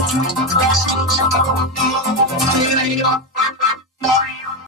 Thank you.